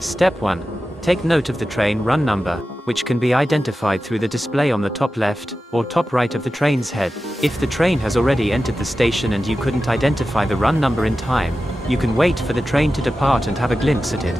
Step 1. Take note of the train run number, which can be identified through the display on the top left, or top right of the train's head. If the train has already entered the station and you couldn't identify the run number in time, you can wait for the train to depart and have a glimpse at it.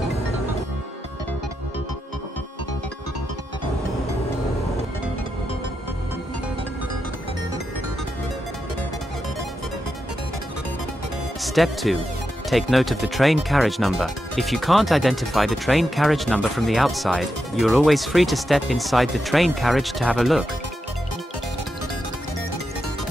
Step 2. Take note of the train carriage number. If you can't identify the train carriage number from the outside, you are always free to step inside the train carriage to have a look.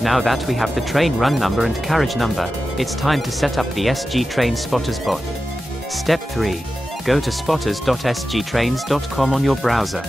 Now that we have the train run number and carriage number, it's time to set up the SG Train Spotters bot. Step 3. Go to spotters.sgtrains.com on your browser.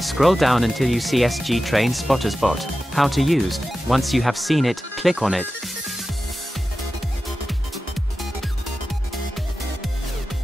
Scroll down until you see SG Train Spotters bot. How to use. Once you have seen it, click on it.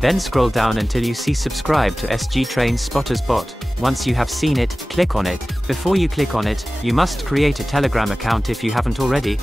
Then scroll down until you see subscribe to SG Train Spotters bot. Once you have seen it, click on it. Before you click on it, you must create a Telegram account if you haven't already.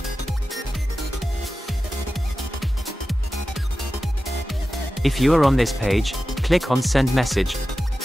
If you are on this page, click on send message.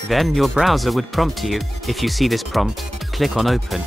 Then your browser would prompt you. If you see this prompt, click on open.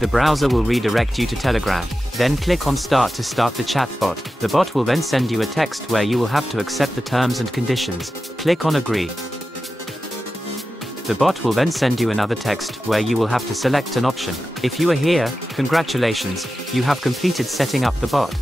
The browser will redirect you to Telegram. Then click on Start to start the chatbot. The bot will then send you a text where you will have to accept the terms and conditions. Click on Agree. The bot will then send you another text where you will have to select an option. If you are here, congratulations, you have completed setting up the bot.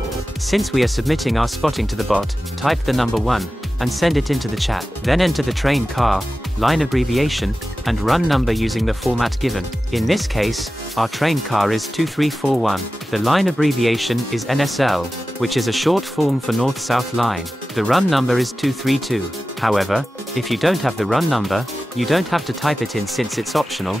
Since we are submitting our spotting to the bot, type the number 1 and send it into the chat. Then enter the train car, line abbreviation, and run number using the format given. In this case, our train car is 2341. The line abbreviation is NSL, which is a short form for North-South Line. The run number is 232. However, if you don't have the run number, you don't have to type it in since it's optional,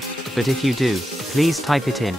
but if you do, please type it in.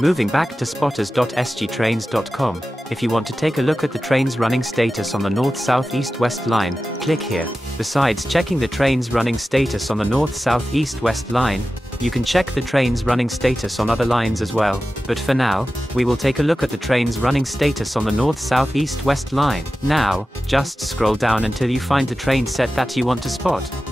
Moving back to spotters.sgtrains.com, if you want to take a look at the train's running status on the North South East West line, click here. Besides checking the train's running status on the North South East West line, you can check the train's running status on other lines as well. But for now, we will take a look at the train's running status on the North South East West line. Now, just scroll down until you find the train set that you want to spot.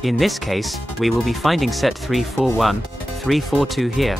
In this case, we will be finding set 341, 342 here.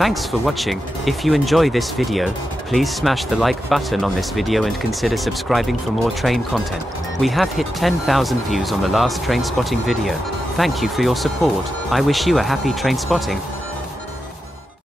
Thanks for watching, if you enjoy this video, please smash the like button on this video and consider subscribing for more train content. We have hit 10,000 views on the last train spotting video. Thank you for your support, I wish you a happy train spotting.